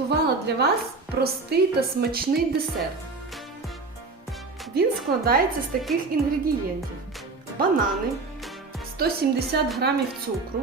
приготувала для вас простий та смачний десерт. Він складається з таких інгредієнтів: банани, 170 грамів цукру,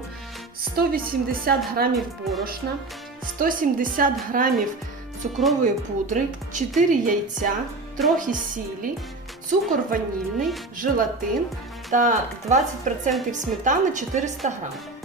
180 грамів борошна, 170 грамів цукрової пудри, 4 яйця, трохи сілі, цукор ванільний, желатин та 20% сметани 400 грам.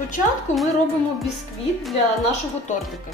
Спочатку ми робимо бісквіт для нашого тортика.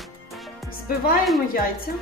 Збиваємо яйця.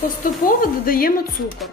Поступово додаємо цукор.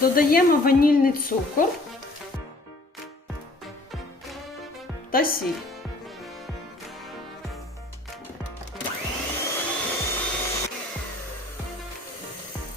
Додаємо ванільний цукор та сіль.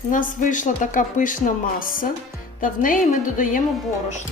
У нас вийшла така пишна маса, та в неї ми додаємо борошно.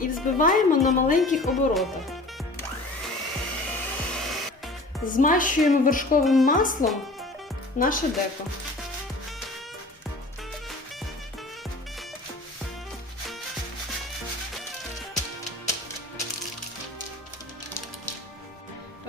І взбиваємо на маленьких оборотах. Змащуємо вершковим маслом наше деко.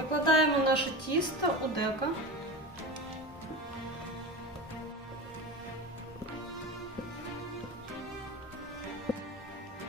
Викладаємо наше тісто у дека.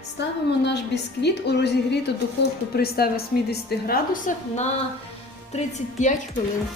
Ставимо наш бісквіт у розігріту духовку при 180 градусах на 35 хвилин.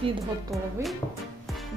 Бісквіт готовий.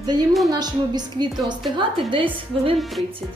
Даємо нашому бісквіту остигати десь хвилин 30.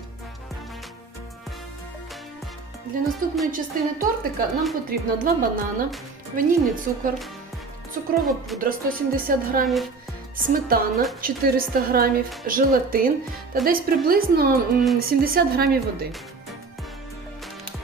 Для наступної частини тортика нам потрібно 2 банана, ванільний цукор, цукрова пудра 170 грамів, сметана 400 грамів, желатин та десь приблизно 70 грамів води.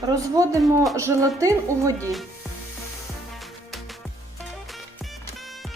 Розводимо желатин у воді.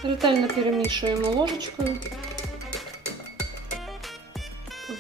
Ретельно перемішуємо ложечкою.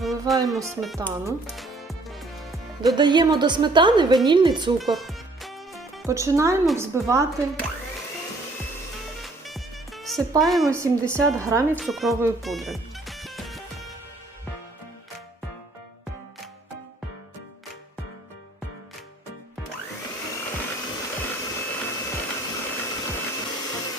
Виливаємо сметану. Додаємо до сметани ванільний цукор. Починаємо взбивати. Всипаємо 70 грамів цукрової пудри.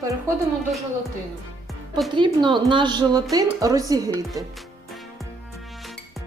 Переходимо до желатину. Потрібно наш желатин розігріти.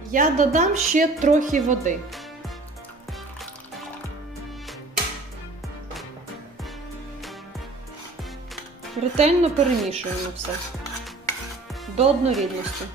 Я додам ще трохи води. Ретельно перемішуємо все до однорідності.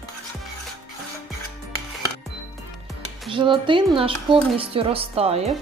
Желатин наш повністю розтає.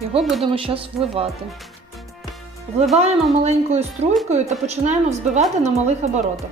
Його будемо зараз вливати. Вливаємо маленькою струйкою та починаємо взбивати на малих оборотах.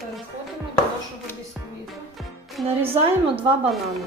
Переходимо до нашого бісквіту. Нарізаємо два банани.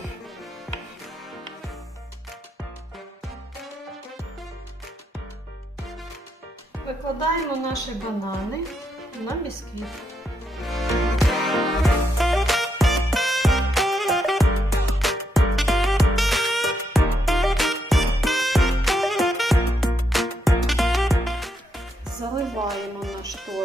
Викладаємо наші банани на бісквіт.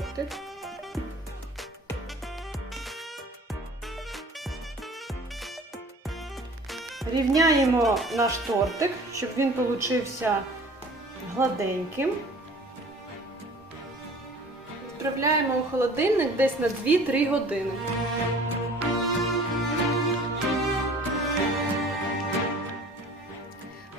Тортик. Рівняємо наш тортик, щоб він получився гладеньким. Відправляємо у холодильник десь на 2-3 години.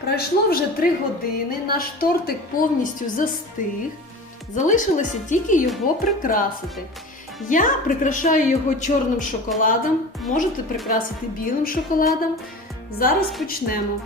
Пройшло вже 3 години, наш тортик повністю застиг. Залишилося тільки його прикрасити. Я прикрашаю його чорним шоколадом, можете прикрасити білим шоколадом. Зараз почнемо.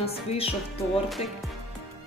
Нас вийшов тортик.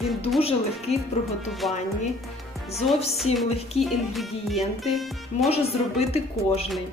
Він дуже легкий в приготуванні. Зовсім легкі інгредієнти може зробити кожний.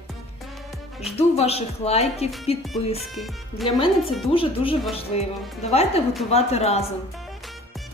Жду ваших лайків, підписки. Для мене це дуже-дуже важливо. Давайте готувати разом.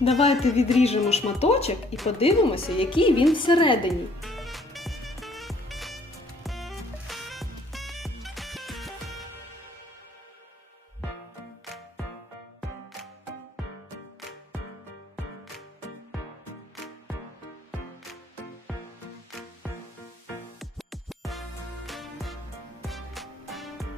Давайте відріжемо шматочок і подивимося, який він всередині.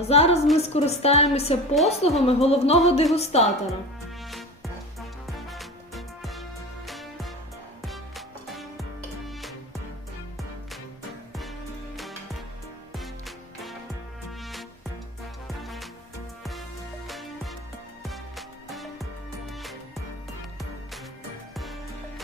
А зараз ми скористаємося послугами головного дегустатора.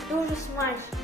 Дуже смачно.